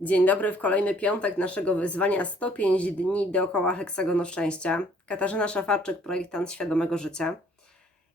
Dzień dobry w kolejny piątek naszego wyzwania 105 dni dookoła heksagonu szczęścia. Katarzyna Szafarczyk, projektant świadomego życia.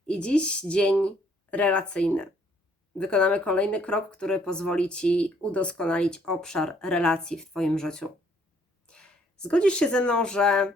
I dziś dzień relacyjny. Wykonamy kolejny krok, który pozwoli Ci udoskonalić obszar relacji w Twoim życiu. Zgodzisz się ze mną, że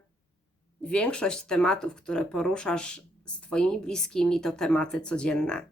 większość tematów, które poruszasz z Twoimi bliskimi, to tematy codzienne.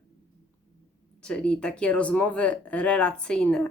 Czyli takie rozmowy relacyjne,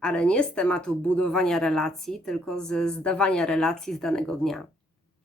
ale nie z tematu budowania relacji, tylko ze zdawania relacji z danego dnia.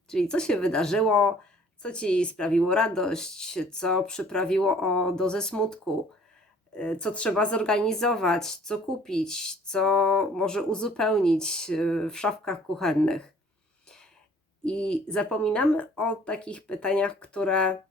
Czyli co się wydarzyło, co ci sprawiło radość, co przyprawiło o dozę smutku, y, co trzeba zorganizować, co kupić, co może uzupełnić y, w szafkach kuchennych. I zapominamy o takich pytaniach, które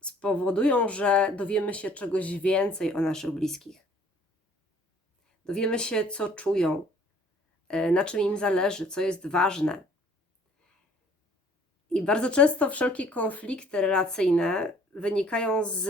spowodują, że dowiemy się czegoś więcej o naszych bliskich dowiemy się, co czują, e, na czym im zależy, co jest ważne. I bardzo często wszelkie konflikty relacyjne wynikają z,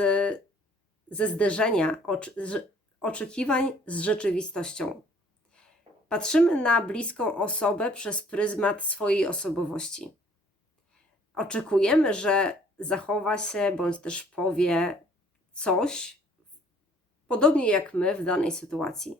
ze zderzenia ocz, z, oczekiwań z rzeczywistością. Patrzymy na bliską osobę przez pryzmat swojej osobowości. Oczekujemy, że zachowa się bądź też powie coś podobnie jak my w danej sytuacji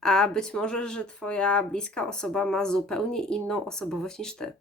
a być może, że Twoja bliska osoba ma zupełnie inną osobowość niż Ty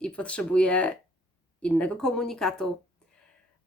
i potrzebuje innego komunikatu,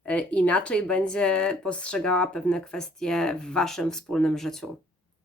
e, inaczej będzie postrzegała pewne kwestie w Waszym wspólnym życiu.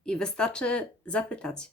I wystarczy zapytać,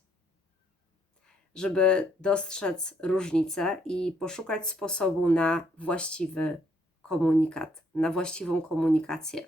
żeby dostrzec różnice i poszukać sposobu na właściwy komunikat, na właściwą komunikację.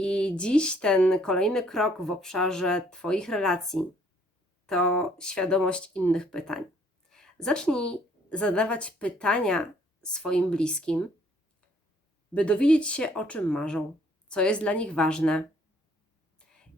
I dziś ten kolejny krok w obszarze Twoich relacji to świadomość innych pytań. Zacznij zadawać pytania swoim bliskim, by dowiedzieć się, o czym marzą, co jest dla nich ważne,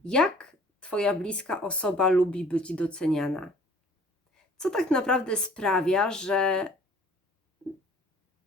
jak Twoja bliska osoba lubi być doceniana. Co tak naprawdę sprawia, że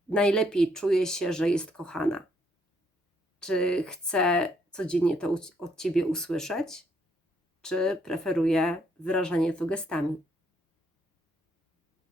najlepiej czuje się, że jest kochana? Czy chce codziennie to od ciebie usłyszeć, czy preferuje wyrażanie to gestami?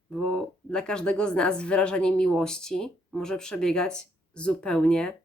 Bo dla każdego z nas wyrażanie miłości może przebiegać zupełnie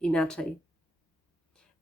inaczej.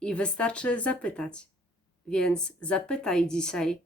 I wystarczy zapytać. Więc zapytaj dzisiaj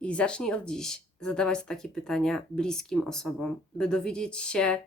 i zacznij od dziś zadawać takie pytania bliskim osobom, by dowiedzieć się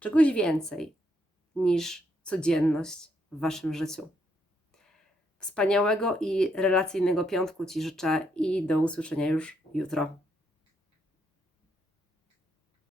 czegoś więcej niż codzienność w Waszym życiu. Wspaniałego i relacyjnego piątku Ci życzę i do usłyszenia już jutro.